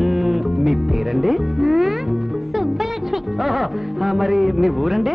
మ్మ్, మీ పేరండి? మ్మ్, సుబ్బలక్ష్మి. ఓహో, ఆ, మరి మీ ఊరండి?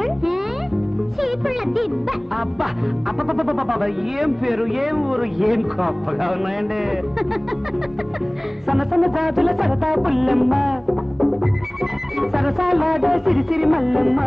దిబ్బ. అబ్బా ఏం పేరు ఏం ఊరు ఏం గొప్పగా ఉన్నాయండి? సన్న సన్న జాతుల సరదా పుల్లమ్మ. సరసాలాడే సిరిసిరి మల్లమ్మ.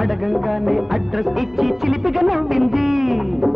అడగంగానే అడ్రస్ ఇచ్చి చిలిపిగా నవ్వింది.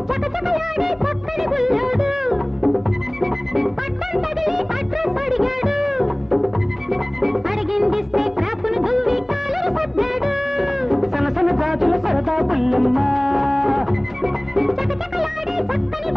చకచకలాడే చక్కని బుల్లోడు అడిగిందిస్తే క్రాపును దువ్వి కాలువ సర్దాడు సన్న జాతుల సరదా పుల్లమ్మ చకచకలాడే చక్కని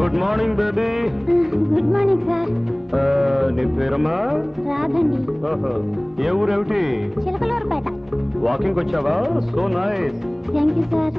good morning baby. Good morning sir. పేరమ్మా? ఓహో ఏ ఊరేమిటి? చిలకలూరుపేట. వాకింగ్ వచ్చావా so nice. Thank you sir.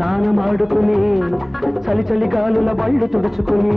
తానమాడుకుని చలి చలి గాలుల బళ్ళు తుడుచుకుని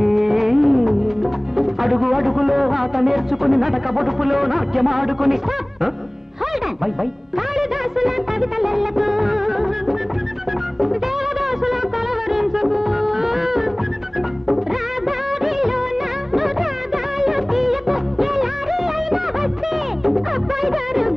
అడుగు అడుగులో ఆట నేర్చుకుని నడక బొడుపులో నాట్యమాడుకుని హ? Hold on bye bye.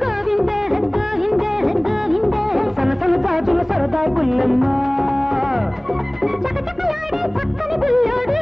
Govinda Govinda Govinda సన సన జాజుల సరదా పుల్లమ్మ చకచకలాడే చక్కని బుల్లోడు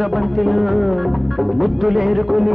ముద్ద బంతిలో ముద్దులేరుకుని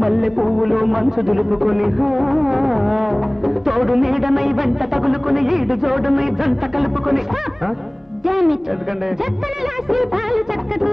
మల్లె పువ్వులో మంచు దులుపుకుని తోడు నీడనై వెంట తగులుకుని ఈడు జోడునై జంట కలుపుకుని. చక్కకు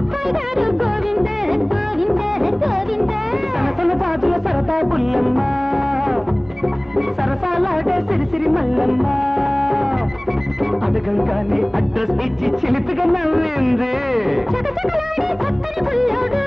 గోవింద గోవింద గోవింద. సన జాజుల సరదా పుల్లమ్మ సరసాలాడే సిరిసిరి మల్లమ్మ. అడగంగానే అడ్రస్ ఇచ్చి చిలిపిగా నవ్వింది చక్కని పుల్లోడు.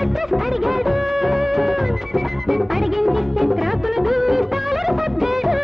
అడ్రస్ అడిగాడు. సర్దాడు.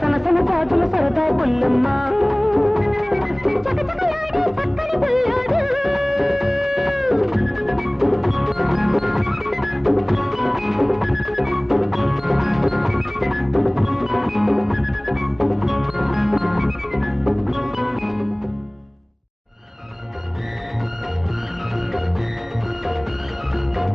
సన సన జాజుల సరదా పుల్లమ్మ